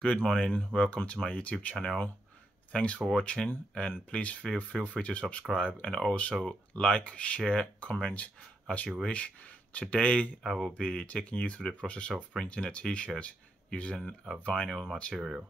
Good morning, welcome to my YouTube channel. Thanks for watching and please feel, feel free to subscribe and also like, share, comment as you wish. Today I will be taking you through the process of printing a t-shirt using a vinyl material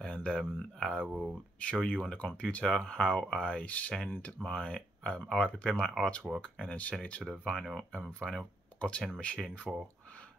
and um, I will show you on the computer how I send my um, how I prepare my artwork and then send it to the vinyl um, vinyl cutting machine for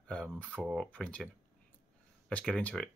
um, for printing. Let's get into it.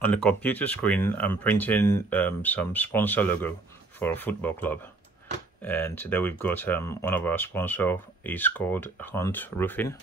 On the computer screen, I'm printing um, some sponsor logo for a football club. And today we've got um, one of our sponsor is called Hunt Roofing.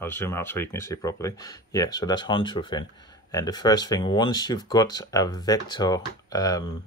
I'll zoom out so you can see properly. Yeah, so that's Hunt Roofing. And the first thing, once you've got a vector um,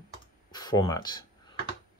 format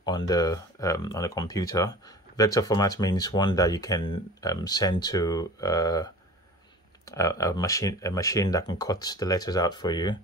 on the um, on the computer, vector format means one that you can um, send to uh, a, a, machine a machine that can cut the letters out for you.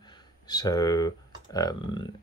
So um,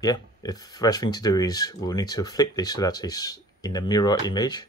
yeah, the first thing to do is we'll need to flip this so that it's in a mirror image.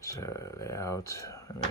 So layout, uh,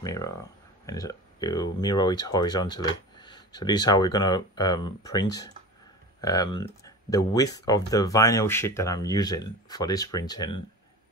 mirror, and it will mirror it horizontally. So this is how we're gonna um, print. Um, the width of the vinyl sheet that I'm using for this printing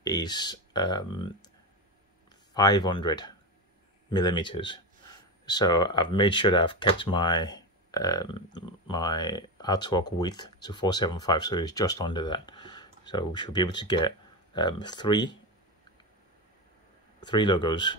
is um, 500 millimeters. So I've made sure that I've kept my um, my artwork width to 475, so it's just under that. So we should be able to get um, three three logos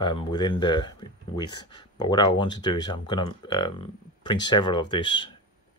um, within the width. But what I want to do is I'm gonna um, print several of these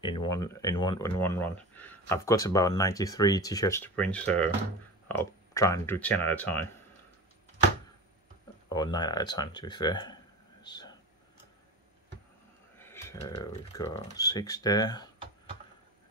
in one in one in one run. I've got about 93 t-shirts to print, so I'll try and do 10 at a time or nine at a time to be fair. So we've got six there,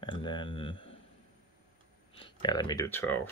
and then yeah, let me do 12.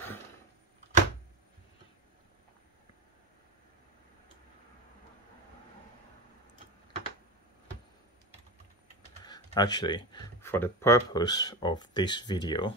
Actually, for the purpose of this video,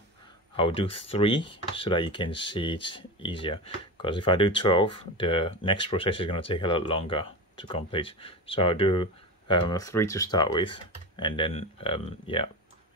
I'll do three so that you can see it easier. Because if I do 12, the next process is going to take a lot longer to complete. So I'll do um, three to start with, and then um, yeah,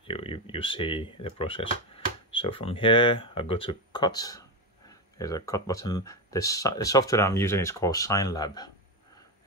you, you you see the process. So from here, I go to cut. There's a cut button. The, the software I'm using is called SignLab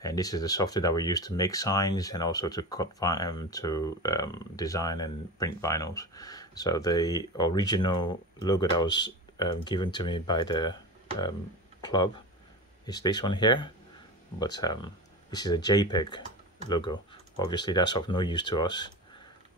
and this is the software that we use to make signs and also to cut um, to um, design and print vinyls. So the original logo that was um, given to me by the um, club is this one here, but um, this is a JPEG logo. Obviously that's of no use to us,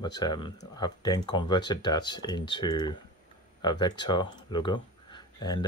but um, I've then converted that into a vector logo. And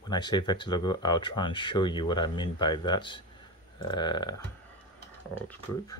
when I say vector logo, I'll try and show you what I mean by that uh, alt group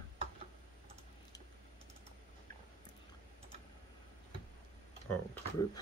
alt group.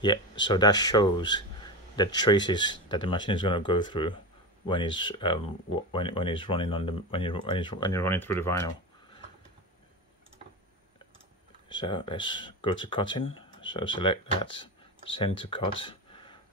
Yeah so that shows the traces that the machine is going to go through when it's um, when when it's running on the when you when it's when you're running through the vinyl. So let's go to cutting. So select that send to cut.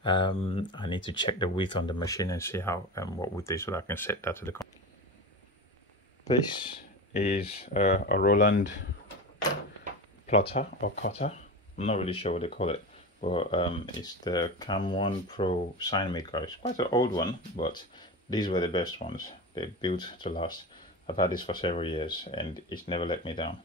Um, I need to check the width on the machine and see how um, what width is so I can set that to the this is uh, a Roland plotter or cutter I'm not really sure what they call it but um, it's the CAMM-1 Pro sign maker it's quite an old one but these were the best ones. They built to last. I've had this for several years and it's never let me down.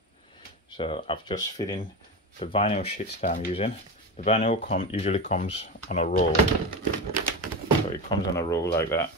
So I've just fit in the vinyl sheets that I'm using. The vinyl com usually comes on a roll. So it comes on a roll like that.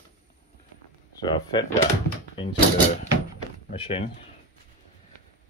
So I've fed that into the machine.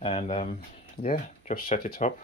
And um, yeah, just set it up.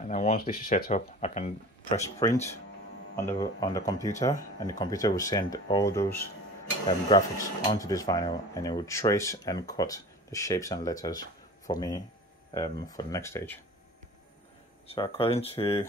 And then once this is set up, I can press print on the on the computer and the computer will send all those um, graphics onto this vinyl and it will trace and cut the shapes and letters for me um, for the next stage. So according to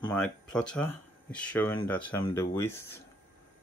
my plotter is showing that um, the width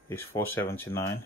is 479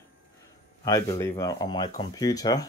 I believe on my computer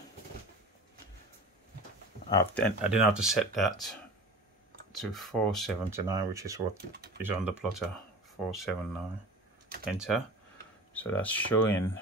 I didn't have to set that to 479 which is what is on the plotter 479 enter. So that's showing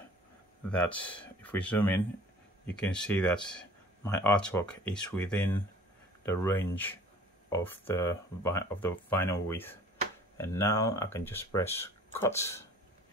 that if we zoom in you can see that my artwork is within the range of the of the vinyl width. And now I can just press cut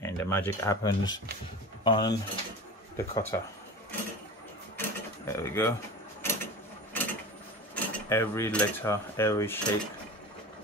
and the magic happens on the cutter. There we go every letter every shape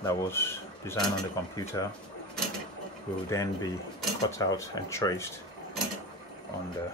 that was designed on the computer will then be cut out and traced on the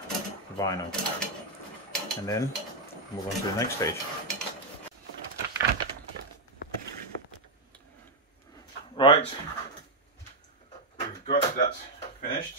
vinyl. And then move on to the next stage. Right. We've got that finished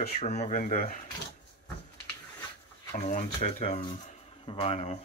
just removing the unwanted um, vinyl.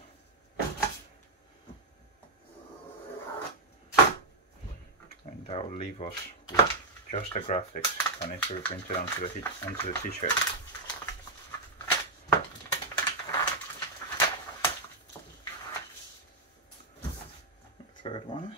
And that will leave us with just the graphics I need to be printed onto the onto the t-shirt. Third one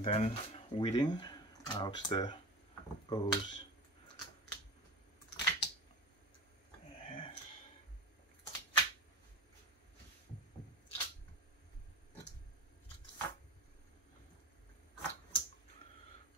and then weeding out the O's.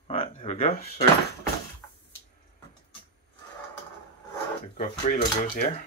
Right, there we go. So we've got three logos here.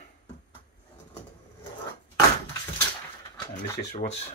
And this is what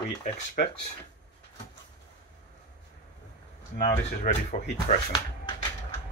we expect now this is ready for heat pressing.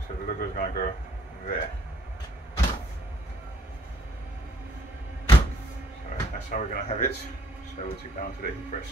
So the logo is going to go there. So that's how we're going to have it. So we'll take down to the heat press.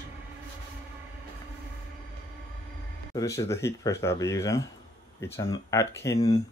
So this is the heat press that I'll be using. It's an Atkin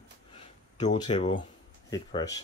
dual table heat press.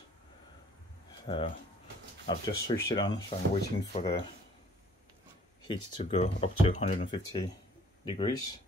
So I've just switched it on, so I'm waiting for the heat to go up to 150 degrees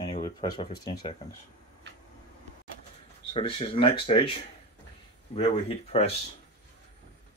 and it will be pressed for 15 seconds. So this is the next stage where we heat press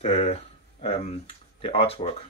the, um, the artwork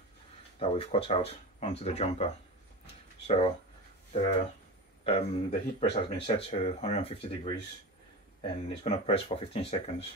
that we've cut out onto the jumper. So the, um, the heat press has been set to 150 degrees and it's going to press for 15 seconds.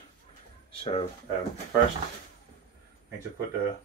So um, first, I need to put the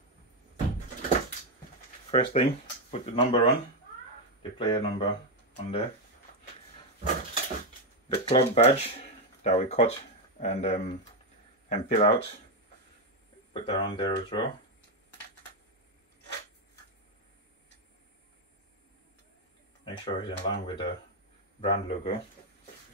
first thing, put the number on, the player number on there the clock badge that we cut and um, and peel out put that on there as well. Make sure it's in line with the brand logo.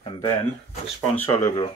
And then the sponsor logo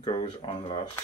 goes on last.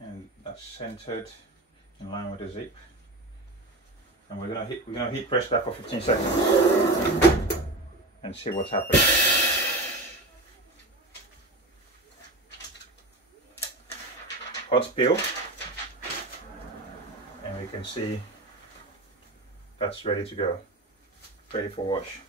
And that's centered in line with the zip and we're gonna hit we're gonna heat press that for 15 seconds. And see what's happening. Hot peel and we can see that's ready to go. Ready for wash.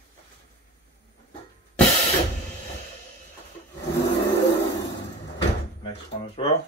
Next one as well.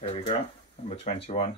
There we go number 21.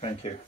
Thank you.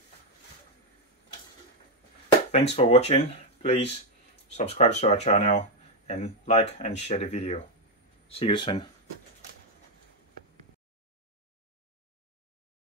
Thanks for watching. Please subscribe to our channel and like and share the video. See you soon.